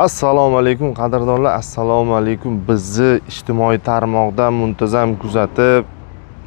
assalomu alaykum qadrdonlar. Assalomu alaykum. Bizni ijtimoiy tarmoqda muntazam kuzatib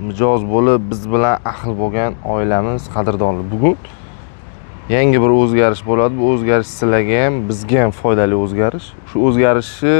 mijoz bo'lib biz bilan ahil bo'lgan oilamiz qadrdonlar. Bugun yangi bir o'zgarish bo'ladi. Bu o'zgarish sizlarga ham bizga ham foydali o'zgarish. Shu o'zgarishni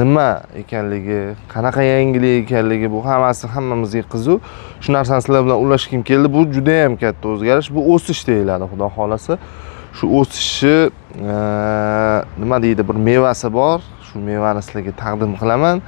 nima ekanligi qanaqa yangilik ekanligi bu hammasi hammamizga qiziq. Shu narsani sizlar bilan ulashgim keldi. Bu juda yam katta o'zgarish. Bu o'sish deyiladi xudo xohlasa. Shu o'sishni e, nima deydi bir mevasi bor. Shu mevani sizlarga taqdim qilaman.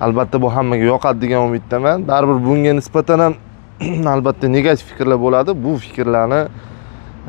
Albatta bu hammaga yoqadi degan umiddaman. Baribir bunga nisbatan ham albatta negativ fikrlar bo'ladi. Bu fikrlarni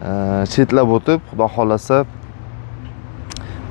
e, chetlab o'tib xudo xohlasa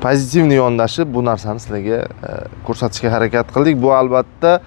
pozitivniy yondashib bu narsani sizlarga e, ko'rsatishga harakat qildik. Bu albatta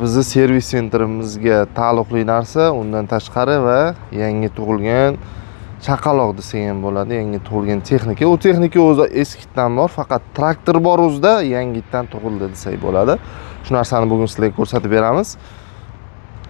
bizni servis sentrimizga taalluqli narsa undan tashqari va yangi tug'ilgan chaqaloq desa ham bo'ladi yangi tug'ilgan texnika. U texnika o'zi eskidan bor faqat traktor bor o'zida yangitdan tug'ildi desak bo'ladi. Shu narsani bugun sizlarga ko'rsatib beramiz.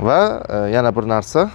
Va e, yana bir narsa.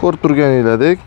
Ko'rib turganinglardek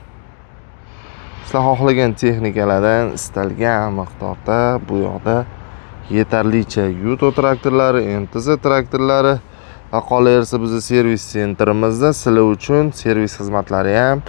sizlar xohlagan texnikalardan istalgan miqdorda bu yoqda yetarlicha yuto traktorlari mtz traktorlari va qolaversa bizni servis sentrimizda sizlar uchun servis xizmatlari ham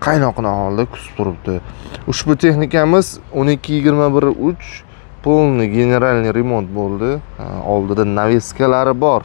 qaynoqni holda kutib turibdi ushbu texnikamiz o'n ikki yigirma bir uch полный генеральный remont bo'ldi. Oldida навесkalari bor.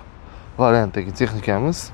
Variantdagi texnikamiz.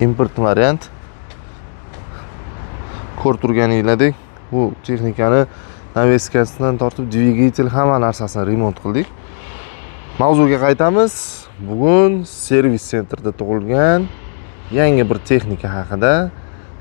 Import variant. Ko'rib turganinglardek bu texnikani навескasidan tortib dvigatel hamma narsasini remont qildik. Mavzuga qaytamiz. Bugun servis sentrda tug'ilgan yangi bir texnika haqida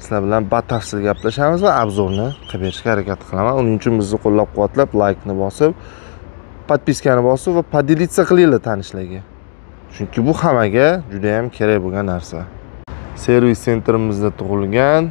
sizlar bilan batafsil gaplashamiz va obzorni qilib berishga harakat qilaman. Uning uchun bizni qo'llab quvvatlab laykni bosib подпискani bosib va поделиться qilinglar tanishlarga. Chunki bu hammaga judayam kerak bo'lgan narsa. Servis sentrimizda tug'ilgan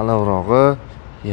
anavrog'i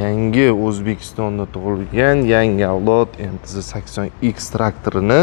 yangi o'zbekistonda tug'ilgan yangi avlod mtz sakson x traktorini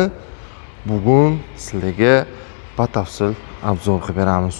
bugun sizlarga batafsil obzor qilib beramiz.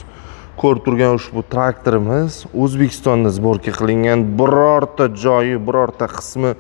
Ko'rib turgan ushbu traktorimiz o'zbekistonda сборка qilingan birorta joyi birorta qismi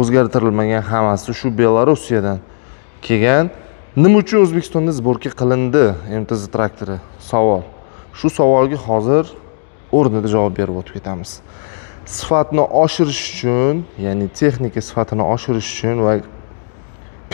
o'zgartirilmagan hammasi shu belorussiyadan kelgan. Nima uchun o'zbekistonda сборка qilindi mtz traktori? Savol. Shu savolga hozir o'rnida javob berib o'tib ketamiz. Sifatni oshirish uchun ya'ni texnika sifatini oshirish uchun va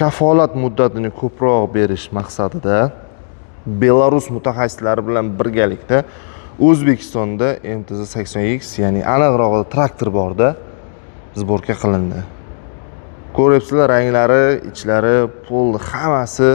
kafolat muddatini ko'proq berish maqsadida belarus mutaxassislari bilan birgalikda o'zbekistonda mtz sakson x ya'ni aniqrog'i traktor borda сборка qilindi. Ko'ryapsizlar ranglari ichlari pol hammasi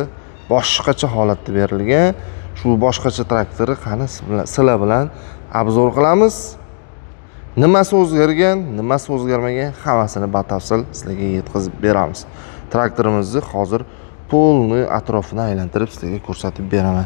boshqacha holatda berilgan. Shu boshqacha traktorni qani sizlar bilan obzor qilamiz. Nimasi o'zgargan nimasi o'zgarmagan hammasini batafsil sizlarga yetkazib beramiz. Traktorimizni hozir полный atrofini aylantirib sizlarga ko'rsatib beraman.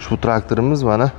Ushbu traktorimiz mana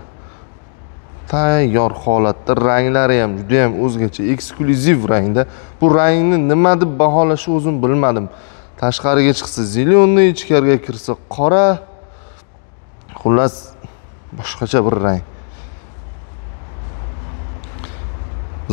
tayyor holatda ranglari ham juda yam o'zgacha eksklyuziv rangda. Bu rangni nima deb baholashni o'zim bilmadim. Tashqariga chiqsa зеленый ichkariga kirsa qora. Xullas boshqacha bir rang.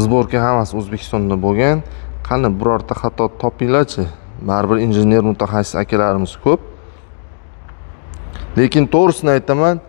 Сборка hammasi o'zbekistonda bo'lgan. Qani birorta xato topinglarchi. Baribir injener mutaxassis akalarimiz ko'p. Lekin to'g'risini aytaman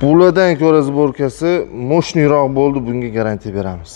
bulardan ko'ra сборкасы мощныйroq bo'ldi bunga garantiya beramiz.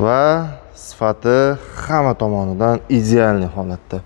Va sifati hamma tomonidan idealniy holatda.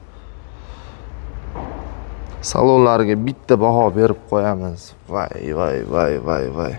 Salonlariga bitta baho berib qo'yamiz. Voy voy voy voy voy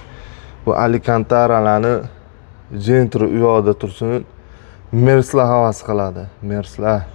bu alikantaralarni jentri u yoqda tursin. Merslar havas qiladi. Merslar.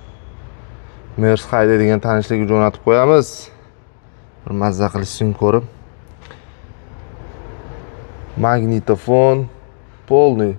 Mers haydaydigan tanishlikni jo'natib qo'yamiz. Bir mazza qilishsin ko'rib. Magnitofon. Полный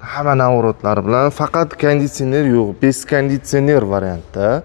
hamma наворотлari bilan faqat konditsioner yo'q без konditsioner variantda.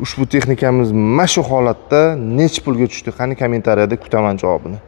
Ushbu texnikamiz mana shu holatda necha pulga tushdi qani kommentariyada kutaman javobini.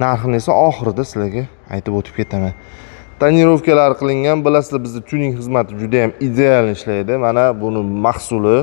Narxini esa oxirida sizlarga aytib o'tib ketaman. Tonirovkalar qilingan bilasizlar bizda tuning xizmati juda yam ideal ishlaydi. Mana buni mahsuli.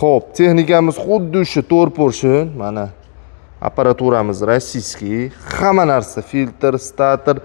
Ho'p texnikamiz xuddi o'sha to'rt porshin mana apparaturamiz rossiyskiy hamma narsa filtr stator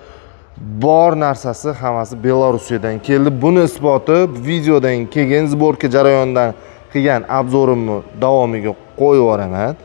bor narsasi hammasi belorussiyadan keldi. Buni isboti videodan keyin сборка jarayonidan qilgan obzorimni davomiga qo'yib yuboraman.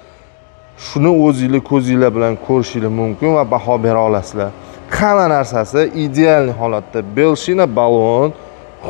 Shuni o'zinglar ko'zinglar bilan ko'rishinglar mumkin va baho bera olasizlar. Hamma narsasi ideal holatda belshina balon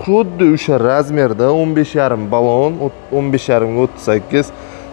xuddi o'sha razmerda o'n besh yarim balon o'n besh yarimga o'ttiz sakkiz.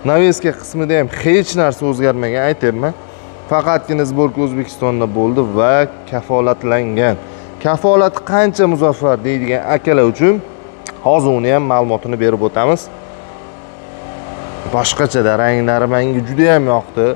Naveska qismida ham hech narsa o'zgarmagan aytyapman. Faqatgina сборка o'zbekistonda bo'ldi va kafolatlangan. Kafolati qancha muzaffar deydigan akalar uchun hozir uni ham ma'lumotini berib o'tamiz. Boshqachada ranglari manga judayam yoqdi.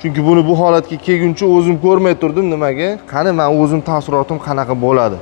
Chunki buni bu holatga kelguncha o'zim ko'rmay turdim nimaga? Qani man o'zim taassurotim qanaqa bo'ladi?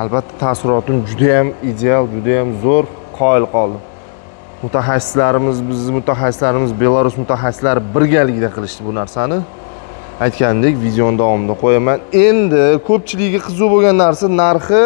Albatta taassurotim judayam ideal judayam zo'r qoyil qoldim. Mutaxassislarimiz bizni mutaxassislarimiz belarus mutaxassislari birgalikda qilishdi bu narsani. Aytgandek videoni davomida qo'yaman. Endi ko'pchiligiga qiziq bo'lgan narsa narxi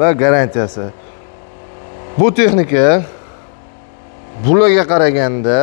va garantiyasi. Bu texnika bularga qaraganda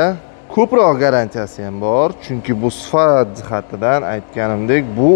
ko'proq garantiyasi ham bor chunki bu sifat jihatidan aytganimdek bu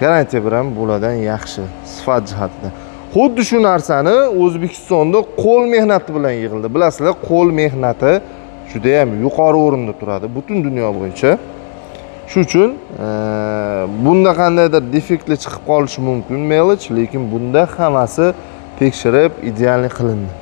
garantiya bilan bulardan yaxshi sifat jihatidan. Xuddi shu narsani o'zbekistonda qo'l mehnati bilan yig'ildi. Bilasizlar qo'l mehnati judayam yuqori o'rinda turadi butun dunyo bo'yicha. Shuning uchun e, bunda qandaydir defektli chiqib qolishi mumkin melich lekin bunda hammasi tekshirib idealniy qilindi.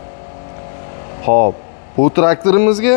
Ho'p bu traktorimizga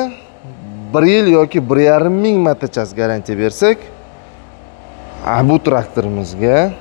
bir yil yoki bir yarim ming martachasi garantiya bersak bu traktorimizga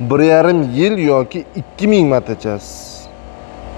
bir yarim yil yoki ikki ming martachasi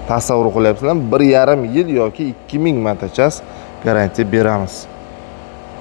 tasavvur qilyapsizlarmi? Bir yarim yil yoki ikki ming martachasi garantiya beramiz.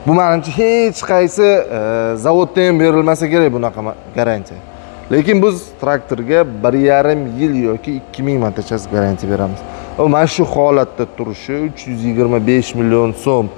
Bu manimcha hech qaysi e, zavodda ham berilmasa kerak bunaqa garantiya. Lekin biz traktorga bir yarim yil yoki ikki ming martachasi garantiya beramiz. Va mana shu holatda turishi uch yuz yigirma besh million so'm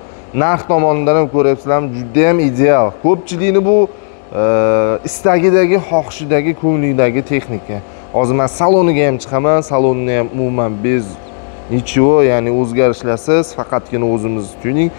narx tomonidan ham ko'ryapsizlarmi judayam ideal. Ko'pchilikni bu e, istagidagi xohishidagi ko'nglidagi texnika. Hozir man saloniga ham chiqaman salonni ham umuman bez ничего ya'ni o'zgarishlarsiz faqatgina o'zimiz tuning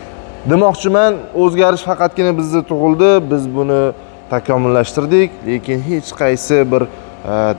demoqchiman o'zgarish faqatgina bizda tug'ildi biz buni takomillashtirdik lekin hech qaysi bir e,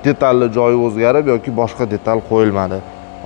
detalli joyi o'zgarib yoki boshqa detal qo'yilmadi.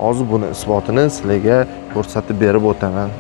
Hozir buni isbotini sizlarga ko'rsatib berib o'taman.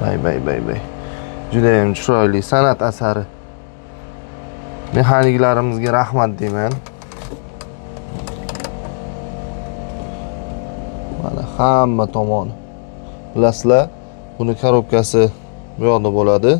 Bay bay bay bay judayam chiroyli san'at asari. Mexaniklarimizga rahmat deyman. Mana hamma tomoni bilasizlar buni korobkasi bu yoqda bo'ladi.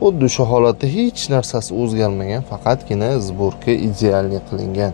Xuddi shu holatda hech narsasi o'zgarmagan faqatgina сборка idealniy qilingan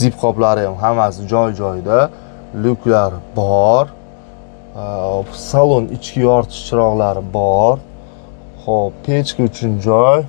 zip qoplari ham hammasi joy joyida lyuklar bor. Salon ichki yoritish chiroqlari bor ho'p pechka uchun joy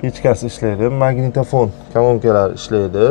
pechkasi ishlaydi magnitofon kolonkalar ishlaydi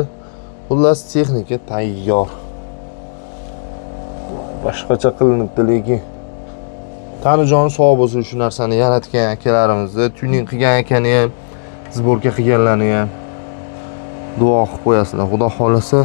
xullas texnika tayyor boshqacha qilinibdi lekin tanijoni sog' bo'lsin shu narsani yaratgan akalarimizni tuning qilgan akani ham сборка qilganlarni ham duo qilib qo'yasizlar xudo xohlasa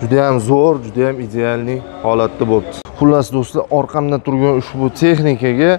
judayam zo'r judayam idealniy holatda bo'libdi xullas do'stlar orqamda turgan ushbu texnikaga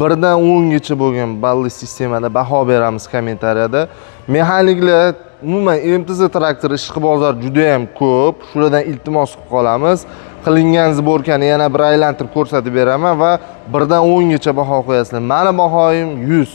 birdan o'ngacha bo'lgan balli sistemada baho beramiz kommentariyada. Mexaniklar umuman mtz traktor ishqibozlar judayam ko'p. Shulardan iltimos qilib qolamiz. Qilingan zborkani yana bir aylantirib ko'rsatib beraman va birdan o'ngacha baho qo'yasizlar. Mani bahoyim yuz.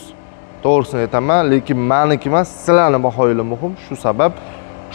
To'g'risini aytaman lekin maniki emas sizlarni bahoyinglar muhim. Shu sabab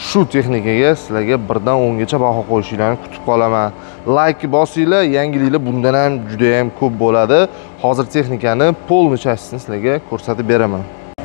shu texnikaga sizlarga birdan o'ngacha baho qo'yishinglarni kutib qolaman. Layk bosinglar yangiliklar bundan ham juda yam ko'p bo'ladi. Hozir texnikani полный частьini sizlarga ko'rsatib beraman.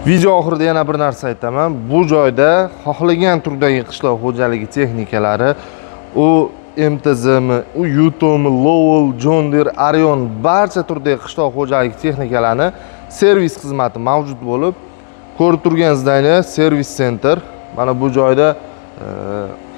Video oxirida yana bir narsa aytaman. Bu joyda xohlagan turdagi qishloq xo'jaligi texnikalari u mtzmi u yutomi lowell john arion barcha turdagi qishloq xo'jaligi texnikalarini servis xizmati mavjud bo'lib ko'rib turgan servis center mana bu joyda e,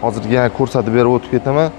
hozir yana ko'rsatib berib o'tib ketaman.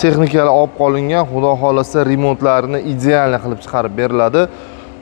Texnikalar olib qolingan xudo xohlasa remontlarini idealniy qilib chiqarib beriladi.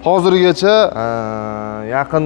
Hozirgacha e, yaqin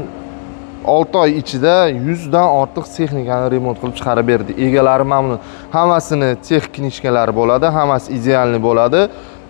olti oy ichida yuzdan ortiq texnikani remont qilib chiqarib berdi. Egalari mamnun. Hammasini tex knishkalari bo'ladi hammasi idealniy bo'ladi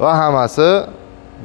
va hammasi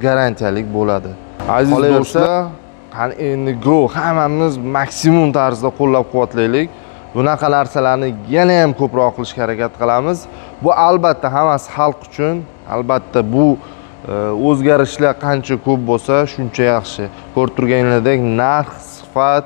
garantiyalik bo'ladi. Aziz do'stlar qani endi go hammamiz maksimum tarzda qo'llab quvvatlaylik bunaqa narsalarni yana ham ko'proq qilishga harakat qilamiz. Bu albatta hammasi xalq uchun albatta bu e, o'zgarishlar qancha ko'p bo'lsa shuncha yaxshi. Ko'rib turganinglardek narx sifat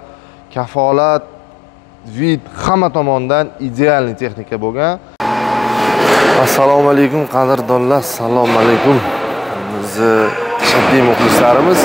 kafolat vid hamma tomondan idealniy texnika bo'lgan. Assalomu alaykum qadrdonlar assalomu alaykum. Bizni shiddiy muxlislarimiz.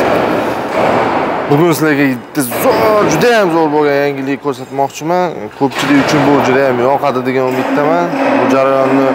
Bugun sizlarga bitta zo'r juda ham zo'r bo'lgan yangilik ko'rsatmoqchiman. Ko'pchilik uchun bu juda ham yoqadi degan umiddaman. Bu jarayonni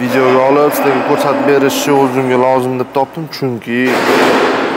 videoga olib sizlarga ko'rsatib berishni o'zimga lozim deb topdim. Chunki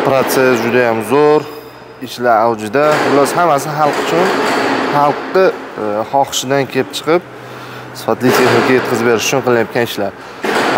protsess juda ham zo'r ishlar avjida. Xullas hammasi xalq uchun xalqni e, xohishidan kelib chiqib sifatli texnika yetkazib berish uchun qilinayotgan ishlar.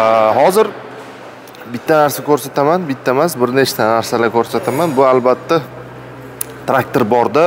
E, hozir bitta narsa ko'rsataman bitta emas bir nechta narsalar ko'rsataman. Bu albatta traktor borda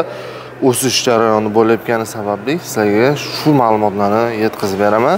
o'sish jarayoni bo'layotgani sababli sizlarga shu ma'lumotlarni yetkazib beraman.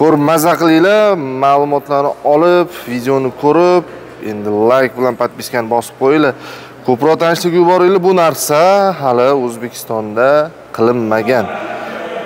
Ko'rib maza qilinglar ma'lumotlarni olib videoni ko'rib endi layk bilan podpiskani bosib qo'yinglar. Ko'proq tanishtirib yuboringlar bu narsa hali o'zbekistonda qilinmagan.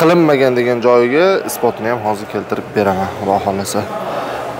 Qilinmagan degan joyiga isbotini ham hozir keltirib beraman xudo xohlasa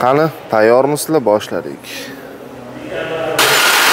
qani tayyormisizlar? Boshladik.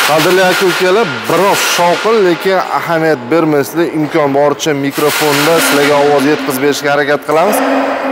Qadrli aka ukalar biroz shovqin lekin ahamiyat bermaslik imkon boricha mikrofonda sizlarga ovoz yetkazib berishga harakat qilamiz.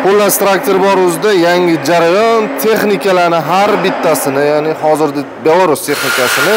Xullas traktor bor o'zida yangi jarayon texnikalarni har bittasini ya'ni hozirgi belarus texnikasini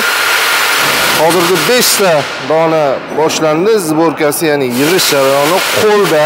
hozirgi beshta dona boshlandi. Sborkasi ya'ni yig'ish jarayoni qo'lda.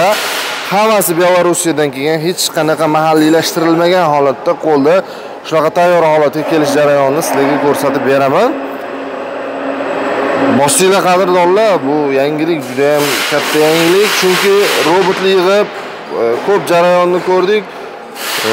Hammasi belorussiyadan kelgan hech qanaqa mahalliylashtirilmagan holatda qo'lda. Shunaqa tayyor holatga kelish jarayonini sizlarga ko'rsatib beraman. Boshinglar qadrdonlar bu yangilik juda ham katta yangilik. Chunki robotni yig'ib e, ko'p jarayonni ko'rdik. E,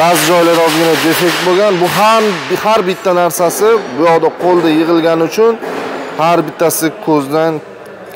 ba'zi joylarda ozgina defekt bo'lgan. Bu ham har bitta narsasi bu yoqda qo'lda yig'ilgani uchun har bittasi ko'zdan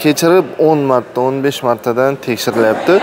kechirib 10 marta 15 martadan tekshirilyapti.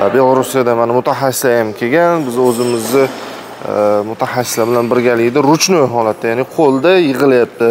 E, mana mutaxassislar ham kelgan. Biz o'zimizni e, mutaxassislar bilan birgalikda ruchnoy holatda ya'ni qo'lda yig'ilyapti.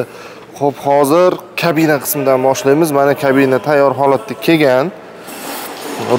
Xo'p, hozir kabina qismidan boshlaymiz. Mana kabina tayyor holatda kelgan.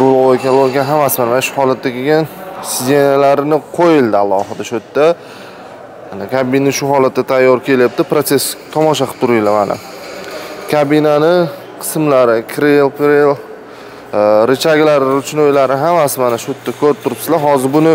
Rulovoy kolonka hammasi mana shu holatda kelgan. Sidenalarini qo'yildi alohida shu yerda. Mana kabina shu holatda tayyor kelyapti. Proses tomosha qilib turinglar mana. Kabinani qismlari, krel, prel, e, rычаглari, ruchnoylari hammasi mana shu yerda ko'rib turibsizlar. Hozir buni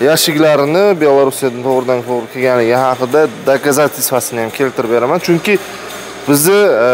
yashiklarini belorussiyadan to'g'ridan to'g'ri kelganligi haqida доказательствосini ham keltirib beraman. Chunki bizni e,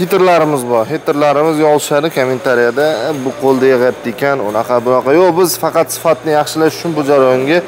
hiterlarimiz bor. Hiterlarimiz yozishadi kommentariyada e, bu qo'lda yig'yapti ekan unaqa bunaqa. Yo'q biz faqat sifatni yaxshilash uchun bu jarayonga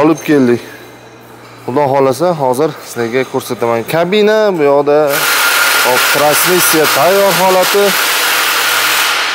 olib keldik. Xudo xohlasa hozir sizlarga ko'rsataman. Kabina bu yoqda hop transmissiya tayyor holati.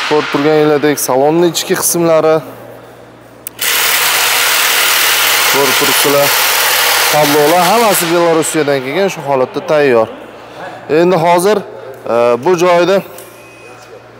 Ko'rib turganingizdek salonni ichki qismlari. Ko'rib turibsizlar. Tablolar hammasi belorussiyadan kelgan shu holatda tayyor. Endi hozir e, bu joyda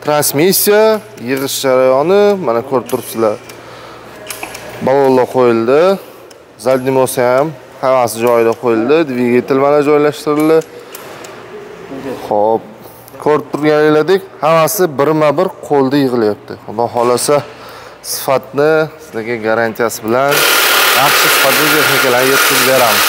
transmissiya yig'ish jarayoni mana ko'rib turibsizlar. Ballonlar qo'yildi zadnimosi ham hammasi joyida qo'yildi dvigatel mana joylashtirildi. Ho'p ko'rib turganingizdek hammasi birma bir qo'lda yig'ilyapti. Xudo xohlasa sifatni sizlarga garantiyasi bilan yaxshi sifatli texnikalarni yetkazib beramiz.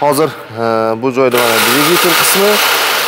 Hozir e, bu joyda mana dvigatel qismi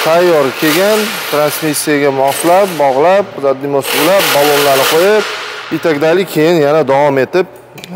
tayyor kelgan. Transmissiyaga moslab bog'lab zadnimoz ulab ballonlarni qo'yib и так далее keyin yana davom etib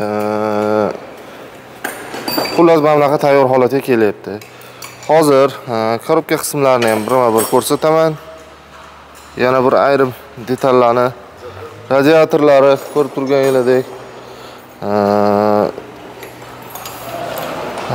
e, xullas mana bunaqa tayyor holatga kelyapti. Hozir e, korobka qismlarini ham birma bir ko'rsataman. Yana bir ayrim detallarni radiatorlari ko'rib turganingizdek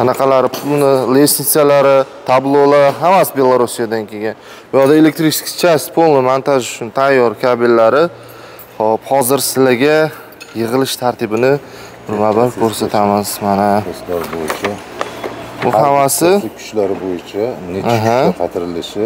anaqalari buni lestnitsalari tablolar hammasi belorussiyadan kelgan bu yoqda elektrichеский часть полный montaj uchun tayyor kabellari hop hozir sizlarga yig'ilish tartibini birma bir ko'rsatamiz mana bo'yicha bu hammasi kuchlari bo'yicha necha qatirilishi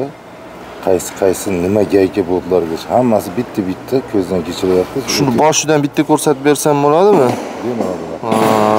qaysi qaysi nima gayka bo'ldilargacha hammasi bitta bitta ko'zdan kechiryapti shuni boshidan bitta ko'rsatib bersam bo'ladimi? Bemalol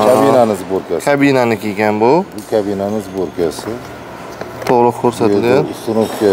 kabinani sborkasi kabinani kelgan bu. Bu kabinani sborkasi to'liq ko'rsatilgan ustunovka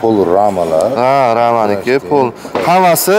pol ramalar. Ha ramaniki pol hammasi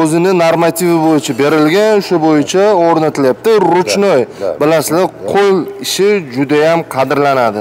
o'zini normativi bo'yicha berilgan o'sha bo'yicha o'rnatilyapti. Ruchnoy. bilasizlar qo'l ishi juda yam qadrlanadi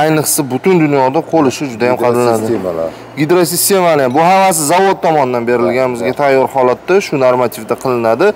ayniqsa butun dunyoda qo'l ishi juda yam qadrlanadi. sistemalar gidrosistemani bu hammasi zavod tomonidan berilgan bizga tayyor holatda shu normativda qilinadi.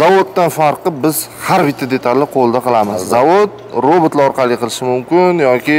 Zavoddan farqi biz har bitta detalni qo'lda qilamiz. Zavod robotlar orqali qilishi mumkin yoki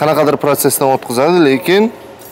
qanaqadir protsessdan o'tkazadi lekin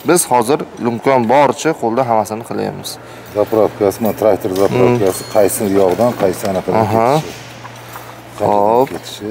biz hozir imkon boricha qo'lda hammasini qilyapmiz zapravkasi mana traktor zapravkasi qaysi yoqdan qaysi anaqadan Aha. ketishi Hop. ketishi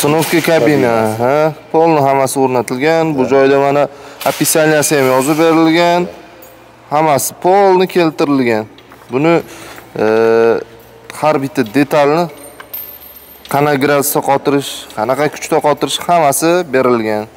uстановка kabina ha? Полный hammasi o'rnatilgan. Bu joyda mana описанияsi ham yozib berilgan. Hammasi полный keltirilgan. Buni e, har bitta detalni qanaqa gradusda qotirish qanaqa kuchda qotirish hammasi berilgan.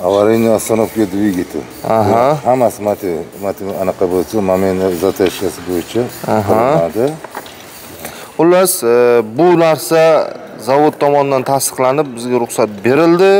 Аварийный остановка двигатель Aha. hammasi anaqa bo'yicha moment zatashkasi bo'yicha xullas e, bu narsa zavod tomonidan tasdiqlanib bizga ruxsat berildi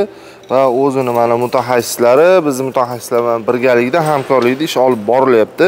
va o'zini mana mutaxassislari bizni mutaxassislar bilan birgalikda hamkorlikda ish olib borilyapti.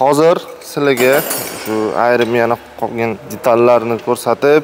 Hozir sizlarga shu ayrim yana qolgan detallarni ko'rsatib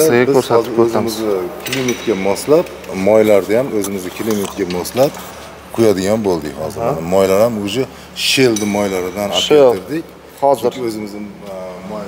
sizga ko'rsatib o'tamiz klimatga moslab moylarni ham o'zimizni klimatga moslab quyadigan bo'ldik hozir. Moylar ham уже shelni moylaridan olib Shell. keltirdik Hozir. O'zimizni moy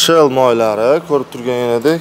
shell moylari ko'rib turgan edek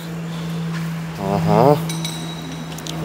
aha.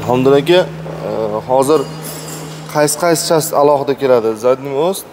Alhamdulillah aka e, hozir qaysi qaysichasi alohida keladi? Задний мост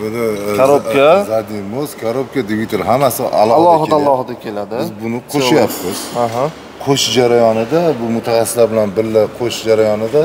buni e, Korobka. za- zadniy moz korobka dvigatel hammasi alohida alohida alohida keladi. Biz buni qo'shyapmiz. Aha. Qo'shish jarayonida bu mutaxassislar bilan birga qo'shish jarayonida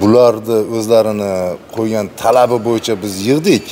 bularni o'zlarini qo'ygan talabi bo'yicha biz yig'dik.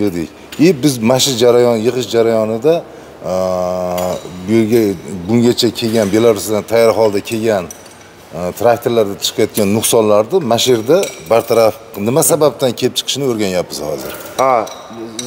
Yig'dik и biz mana shu jarayon yig'ish jarayonida bu yerga bungacha kelgan belarusdan tayyor holda kelgan traktorlarda chiqayotgan nuqsonlarni mana shu yerda bartaraf nima sababdan kelib chiqishini o'rganyapmiz hozir. Ha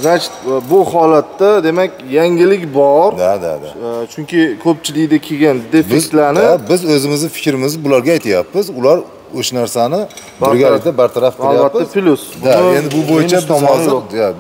значит bu holatda demak yangilik bor. Da da da. Chunki ko'pchilikda kelgan defektlarni biz o'zimizni fikrimizni bularga aytyapmiz. Ular o'sha narsani birgalikda bartaraf albatta qilyapmiz plyus da Buni endi bu bo'yicha biz hozir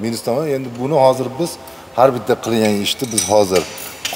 minus tomon endi buni hozir biz har bitta qilgan ishni biz hozir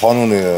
qonuniy e,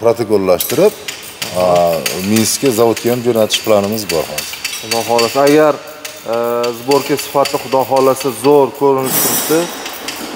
protokollashtirib e, minskka zavodga ham jo'natish planimiz bor hozir. Xudo xohlasa agar e, sborka sifati xudo xohlasa zo'r ko'rinib turibdi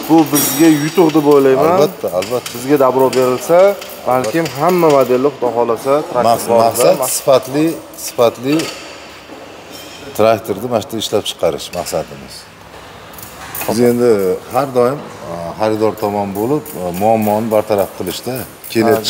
bu bizga yutuq deb o'ylayman albatta albatta. Bizga dabro berilsa balkim hamma modelni xudo xohlasa maqsad sifatli sifatli traktorni mana shu yerda ishlab chiqarish maqsadimiz. Biz endi har doim e, xaridor tomon bo'lib e, muammoni bartaraf qilishda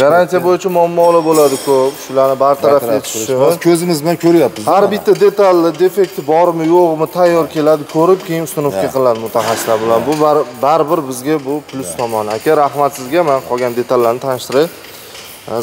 garantiya bo'yicha muammolar bo'ladi ko'p. Shularni bartaraf etish uchun ko'zimiz bilan ko'ryapmiz har bitta detalni defekti bormi yo'qmi tayyor keladi ko'rib keyin uстановка qiladi mutaxassislar bilan bu bar- baribir bizga bu plyus tomoni. Aka rahmat sizga. Man qolgan detallarni tanishtiray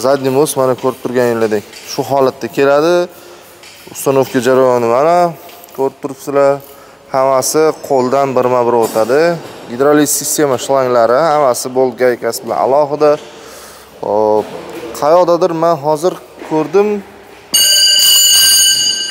задний мост mana ko'rib turganingizdek shu holatda keladi ustanovka jarayoni mana ko'rib turibsizlar. Hammasi qo'ldan birma bir o'tadi. Gidrolit sistema shlanglari hammasi bolt gaykasi bilan alohida. Hop qayoqdadir man hozir ko'rdim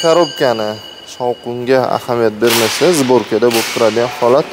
korobkani shovqinga ahamiyat bermasa sborkada bo'lib turadigan holat.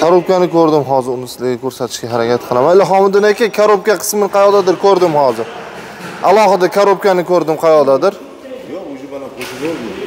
Korobkani ko'rdim hozir uni sizlarga ko'rsatishga harakat qilaman. Ilhomiddin aka korobka qismini qayoqdadir ko'rdim hozir. Alohida korobkani ko'rdim qayoqdadir yo'q уже mana qo'shib bo'ldi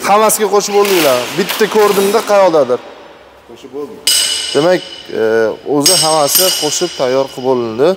hammasiga qo'shib bo'ldinglar bitta ko'rdimda qayoqdadir. Qo'shib bo'ldi demak e, o'zi hammasi qo'shib tayyor qilib bo'lindi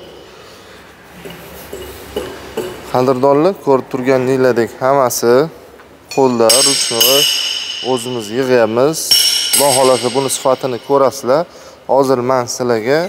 qadrdonlar ko'rib turganingizdek hammasi qo'lda ruchnoy o'zimiz yig'yapmiz. Xudo xohlasa buni sifatini ko'rasizlar. Hozir man sizlarga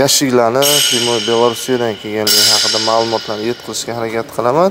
yashiklarni прямой belorussiyadan kelganligi haqida ma'lumotlarni yetkazishga harakat qilaman.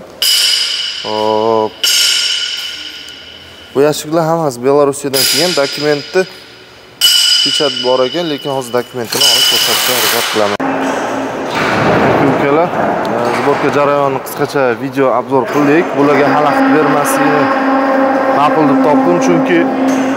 Hop bu yashiklar hammasi belorussiyadan kelgan dokumentni pechat bor ekan lekin hozir dokumentini olib ko'rsatishga harakat qilaman. Ukalar сборка e, jarayonini qisqacha video obzor qildik. Bularga xalaqit bermaslikni ma'qul deb topdim chunki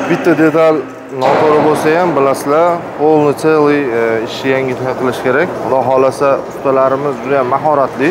bitta detal noto'g'ri bo'lsa ham bilasizlar полный целый ishni yangi qilish kerak. Xudo xohlasa ustalarimiz juda ham mahoratli.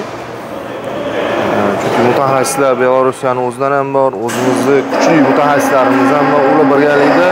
Mutaxassislar belorussiyani o'zidan ham bor o'zimizni kuchli mutaxassislarimiz ham bor. Ular birgalikda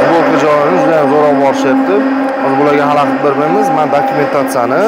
futbolka joyini juda ham zo'r borishyapti hozir bularga xalaqit bermaymiz man dokumentatsiyani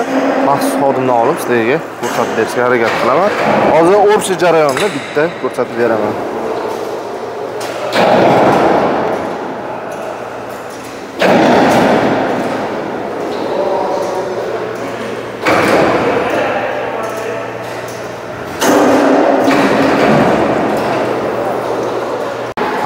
maxsus xodimdan olib sizlarga ko'rsatib berishga harakat qilaman. Hozir общий jarayonni bitta ko'rsatib beraman.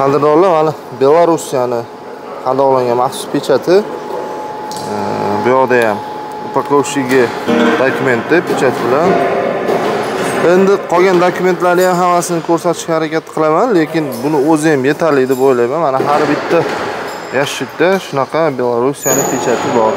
Qadrdonlar mana belorussiyani qadoqlangan maxsus pechati. Bu yoqda ham upakovщиgi dokumenti pechat bilan. Endi qolgan dokumentlarni ham hammasini ko'rsatishga harakat qilaman lekin buni o'zi ham yetarli deb o'ylayman. Mana har bitta yashikda shunaqa belorussiyani pechati bor.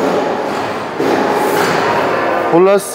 Xullas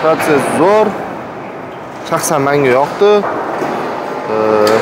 protsess zo'r. Shaxsan menga yoqdi.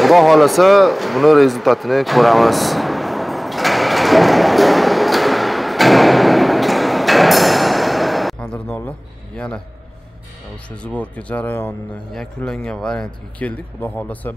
Xudo xohlasa buni rezultatini ko'ramiz. Qadrdonlar yana o'sha сборка jarayonini yakunlangan variantiga keldik. Xudo xohlasa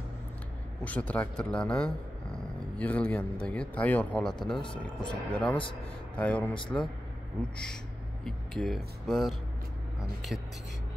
o'sha traktorlarni e, yig'ilgandagi tayyor holatini sizlarga ko'rsatib beramiz. Tayyormisizlar uch ikki bir ana ketdik.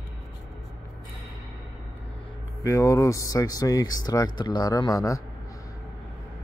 Belarus 80x traktorlari mana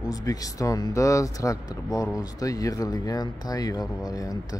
o'zbekistonda traktor bor o'zida yig'ilgan tayyor varianti.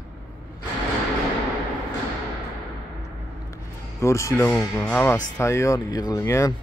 Ko'rishinglar mumkin. Hammasi tayyor yig'ilgan.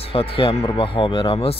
Sifatga ham bir baho beramiz.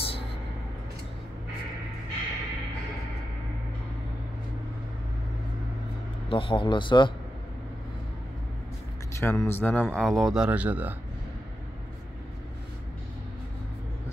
Xudo xohlasa kutganimizdan ham a'lo darajada.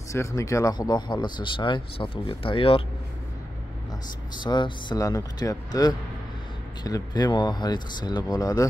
Texnikalar xudo xohlasa shay sotuvga tayyor. Nasib qilsa sizlarni kutyapti. Kelib bemalol xarid qilsanglar bo'ladi.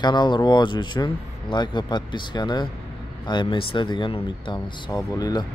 Kanal rivoji uchun layk va podpiskani ayamaysizlar degan umiddamiz. Sog' bo'linglar.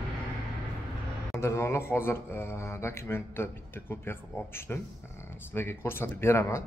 Qadrdonlar hozir e, dokumentni bitta kopiya qilib olib tushdim. E, sizlarga ko'rsatib beraman.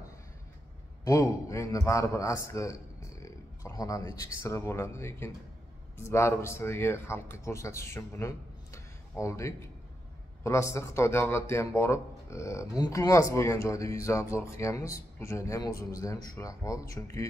Bu endi baribir asli e, korxonani ichki siri bo'ladi lekin biz baribir sizlarga xalqqa ko'rsatish uchun buni oldik. Bilasizlar xitoy davlatida ham borib e, mumkin emas bo'lgan joyda viza obzor qilganmiz. Bu joyda ham o'zimizda ham shu ahvol chunki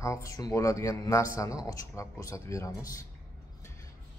xalq uchun bo'ladigan narsani ochiqlab ko'rsatib beramiz.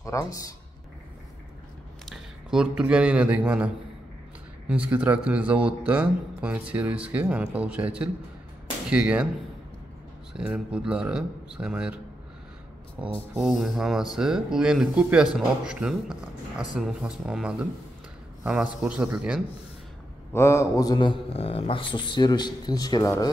Ko'ramiz ko'rib turganingizdek mana minskiy traktorный zavoddan point servisga mana получатель kelgan. Crm kodlari smr hop hammasi. Bu endi kopiyasini olib tushdim asl nusxasini olmadim. Hammasi ko'rsatilgan. Va o'zini e, maxsus servis knichkalari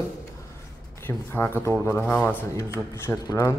kim qanaqa to'g'rilar hammasini imzo pechat bilan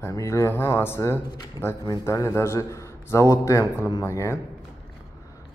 familiya hammasi dokumentальный даже zavodda ham qilinmagan.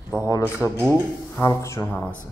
Xudo xohlasa bu xalq uchun hammasi.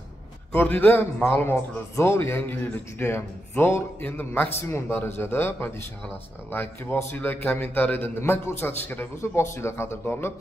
Ko'rdinglar ma'lumotlar zo'r yangiliklar juda ham zo'r. Endi maksimum darajada podisha qilasizlar laykni bosinglar kommentariyada nima ko'rsatish kerak bo'lsa bosinglar qadrdonlar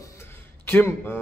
kim e,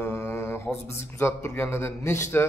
hozir bizni kuzatib turganlardan nechta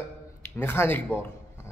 mexanik bor? E,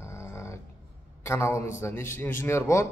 kanalimizda nechta injener bor?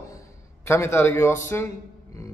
Kommentariyaga yozsin.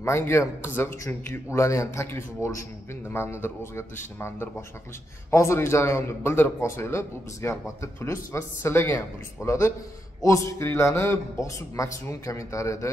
Manga ham qiziq chunki ularni ham taklifi bo'lishi mumkin. Nimanidir o'zgartirish nimanidir boshqa qilish. Hozirgi jarayonni bildirib qolsanglar bu bizga albatta plyus va sizlarga ham plyus bo'ladi. O'z fikringlarni bosib maksimum kommentariyada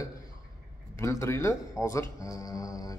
bildiringlar. Hozir e,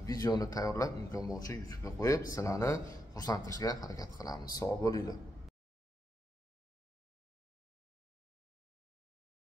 videoni tayyorlab imkon bo'lsa youtubega qo'yib sizlarni xursand qilishga harakat qilamiz. Sog' bo'linglar.